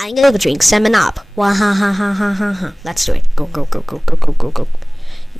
I'm gonna drink seven up. Wah ha ha ha ha ha ha. Let's do it. Go go go go go go go go.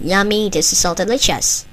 Yummy. This is so delicious.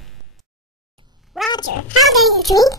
Roger, how many you drink?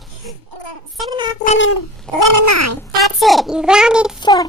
Seven up, lemon, lemon lime. That's it. You rounded for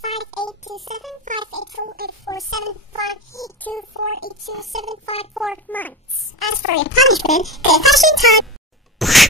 five eight two seven five eight two eight four seven five two four eight two seven five four months. As for your punishment, concussion time.